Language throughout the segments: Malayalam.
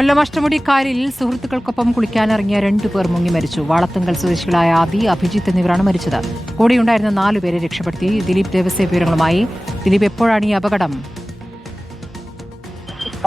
കൊല്ലം അഷ്ടമുടിക്കാരിൽ സുഹൃത്തുക്കൾക്കൊപ്പം കുളിക്കാനിറങ്ങിയ രണ്ടുപേർ മുങ്ങി മരിച്ചു. വാളത്തുങ്കൽ സ്വദേശികളായ ആദി അഭിജിത്ത് എന്നിവരാണ് മരിച്ചത്. കൂടെയുണ്ടായിരുന്ന നാലുപേരെ രക്ഷപ്പെടുത്തി ദിലീപ് ദേവസ്യ വിവരങ്ങളുമായി. ദിലീപ് എപ്പോഴാണ് ഈ അപകടം?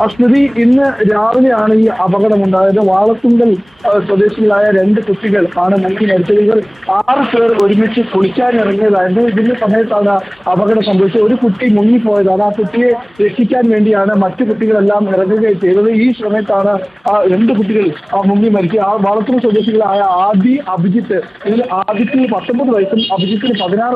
ആ സ്ഥിതി ഇന്ന് രാവിലെയാണ് ഈ അപകടമുണ്ടായത്. വാളത്തുങ്കൽ ആ, സ്വദേശികളായ രണ്ട് കുട്ടികൾ ആണ് മുങ്ങി മരിച്ചത്. ആറ് പേർ ഒരുമിച്ച് കുളിക്കാൻ ഇറങ്ങിയതായിരുന്നു. ഇതിന്റെ സമയത്താണ് അപകടം സംഭവിച്ചത്. ഒരു കുട്ടി മുങ്ങിപ്പോയതാണ് ആ കുട്ടിയെ രക്ഷിക്കാൻ വേണ്ടിയാണ് മറ്റു കുട്ടികളെല്ലാം ഇറങ്ങുകയും ചെയ്തത്. ഈ സമയത്താണ് ആ രണ്ട് കുട്ടികൾ ആ മുങ്ങി മരിച്ചത് ആ വാളത്തുണ്ടൽ സ്വദേശികളായ ആദി അഭിജിത്ത്. ഇതിൽ ആദിത്തിന് പത്തൊമ്പത് വയസ്സും അഭിജിത്തിന് പതിനാറ്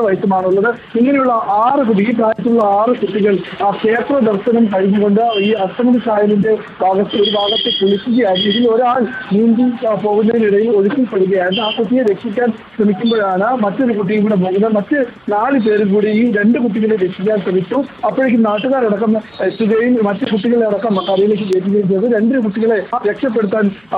വയസ്സുമാണുള്ളത്. ഇങ്ങനെയുള്ള ആറ് കുട്ടി ഈ പ്രായത്തിലുള്ള ആറ് കുട്ടികൾ ആ ക്ഷേത്ര ദർശനം കഴിഞ്ഞുകൊണ്ട് ഈ അഷ്ടമുടി കായലിന്റെ ഭാഗത്ത് ഒരു ഭാഗത്ത് കുളിക്കുകയായിരുന്നു. ഇതിൽ ഒരാൾ നീന്തി പോകുന്നതിനിടയിൽ ഒഴുക്കിൽപ്പെടുകയായിരുന്നു ആ കുട്ടിയെ രക്ഷിക്കാൻ ശ്രമിക്കുമ്പോഴാണ് മറ്റൊരു കുട്ടിയും കൂടെ പോകുന്നത്. മറ്റ് നാല് പേരും കൂടി ഈ രണ്ട് കുട്ടികളെ രക്ഷിക്കാൻ ശ്രമിച്ചു. അപ്പോഴേക്കും നാട്ടുകാരടക്കം എത്തുകയും മറ്റു കുട്ടികളെ അടക്കം കരയിലേക്ക് കയറ്റുകയും ചെയ്തു. രണ്ട് കുട്ടികളെ രക്ഷപ്പെടുത്താൻ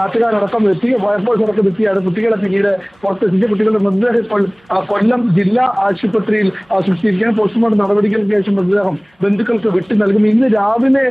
നാട്ടുകാരടക്കം എത്തി. ഫയർഫോഴ്സ് അടക്കം എത്തിയാണ്. കുട്ടികളെ പിന്നീട് പുറത്തെത്തിച്ച കുട്ടികളുടെ മൃതദേഹം കൊല്ലം ജില്ലാ ആശുപത്രിയിൽ സൂക്ഷിച്ചിരിക്കുകയാണ് പോസ്റ്റ്മോർട്ടം നടപടികൾക്ക് ശേഷം മൃതദേഹം ബന്ധുക്കൾക്ക് വിട്ടു നൽകും. ഇന്ന് രാവിലെ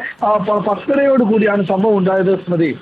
ആ, പ- പത്തരയോട് കൂടിയാണ് സംഭവം ഉണ്ടായത് സ്മൃതി.